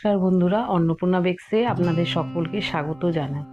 নমস্কার বন্ধুরা অন্নপূর্ণা বেক্সে আপনাদের সকলকে স্বাগত জানাই।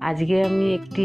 আজকে আমি একটি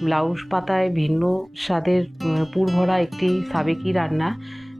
ব্লাউজ পাতায় ভিন্ন স্বাদের উম, পুর ভরা একটি সাবেকি রান্না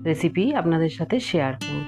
রেসিপি আপনাদের সাথে শেয়ার করব।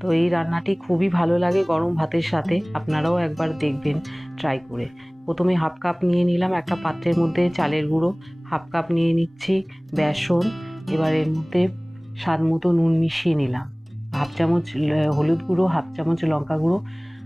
তো এই রান্নাটি খুবই ভালো লাগে গরম ভাতের সাথে আপনারাও একবার দেখবেন ট্রাই করে। প্রথমে হাফ কাপ নিয়ে নিলাম একটা পাত্রের মধ্যে চালের গুঁড়ো হাফ কাপ নিয়ে নিচ্ছি বেসন এবার এর মধ্যে স্বাদ মতো নুন মিশিয়ে নিলাম। হাফ চামচ হলুদ গুঁড়ো হাফ চামচ লঙ্কা গুঁড়ো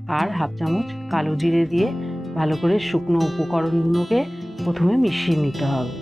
আর হাফ চামচ কালো জিরে দিয়ে ভালো করে শুকনো উপকরণগুলোকে প্রথমে মিশিয়ে নিতে হবে।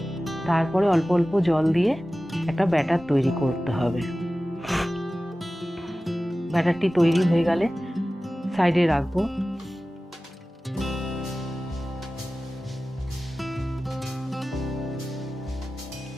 তারপরে অল্প অল্প জল দিয়ে একটা ব্যাটার তৈরি করতে হবে। ব্যাটারটি তৈরি হয়ে গেলে সাইডে রাখব।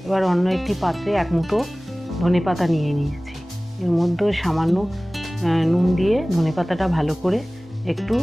এবার অন্য একটি পাত্রে এক মুঠো ধনে পাতা নিয়ে নিয়েছি। এর মধ্যে সামান্য নুন দিয়ে ধনে পাতাটা ভালো করে একটু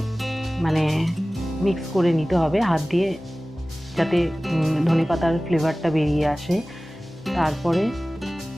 মানে মিক্স করে নিতে হবে। হাত দিয়ে যাতে ধনে পাতার ফ্লেভারটা বেরিয়ে আসে। তারপরে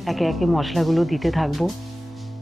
একে একে মশলাগুলো দিতে থাকব।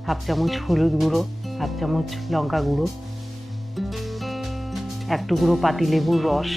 হাফ চামচ হলুদ গুঁড়ো, হাফ চামচ লঙ্কা গুঁড়ো, এক টুকরো পাতিলেবুর রস।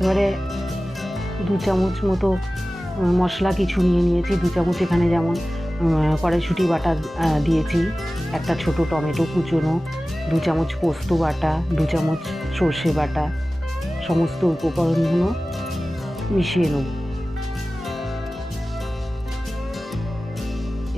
এবারে দু চামচ মতো মশলা কিছু নিয়ে নিয়েছি, দু চামচ এখানে যেমন কড়াইশুঁটি বাটা দিয়েছি, একটা ছোট টমেটো কুচোনো, দু চামচ পোস্ত বাটা, দু চামচ সর্ষে বাটা, সমস্ত উপকরণগুলো মিশিয়ে নেব।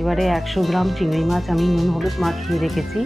এবারে একশো গ্রাম চিংড়ি মাছ আমি নুন হলুদ মাখিয়ে রেখেছি,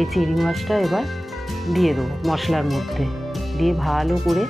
এই চিংড়ি মাছটা এবার দিয়ে দেবো মশলার মধ্যে, দিয়ে ভালো করে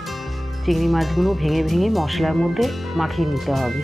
চিংড়ি মাছগুলো ভেঙে ভেঙে মশলার মধ্যে মাখিয়ে নিতে হবে।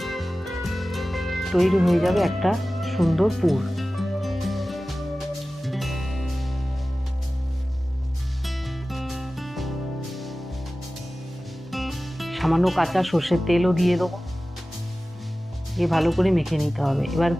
তৈরি হয়ে যাবে একটা সুন্দর পুর। সামান্য কাঁচা সর্ষের তেলও দিয়ে দেবো। দিয়ে ভালো করে মেখে নিতে হবে। এবার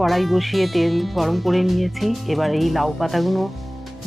কড়াই বসিয়ে তেল গরম করে নিয়েছি। এবার এই লাউ পাতাগুলো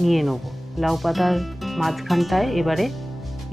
নিয়ে নেব। লাউ পাতার মাঝখানটায় এবারে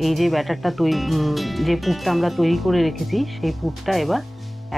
এই যে ব্যাটারটা তৈরি যে পুরটা আমরা তৈরি করে রেখেছি, সেই পুরটা এবার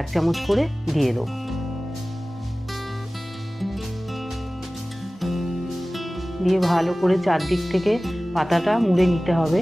এক চামচ করে দিয়ে দেবো। দিয়ে ভালো করে চারদিক থেকে পাতাটা মুড়ে নিতে হবে।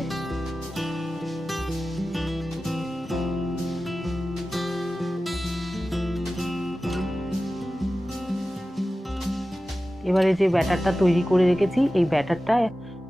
এবারে যে ব্যাটারটা তৈরি করে রেখেছি, এই ব্যাটারটা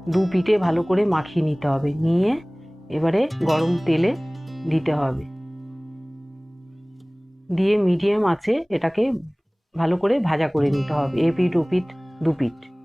দু পিঠে ভালো করে মাখিয়ে নিতে হবে। নিয়ে এবারে গরম তেলে দিতে হবে। দিয়ে মিডিয়াম আছে এটাকে ভালো করে ভাজা করে নিতে হবে। এ পিঠ। ও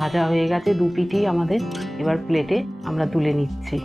ভাজা হয়ে গেছে, দু পিঠই আমাদের এবার প্লেটে আমরা তুলে নিচ্ছি।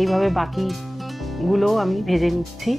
এইভাবে বাকিগুলো আমি ভেজে নিচ্ছি।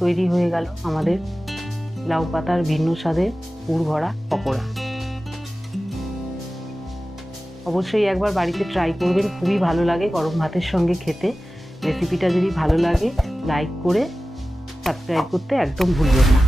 তৈরি হয়ে গেল আমাদের লাউ পাতার ভিন্ন স্বাদের পুর ভরা পকোড়া। অবশ্যই একবার বাড়িতে ট্রাই করবেন, খুবই ভালো লাগে গরম ভাতের সঙ্গে খেতে। রেসিপিটা যদি ভালো লাগে লাইক করে সাবস্ক্রাইব করতে একদম ভুলবেন না।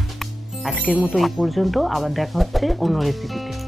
আজকের মতো এই পর্যন্ত আবার দেখা হচ্ছে অন্য রেসিপিতে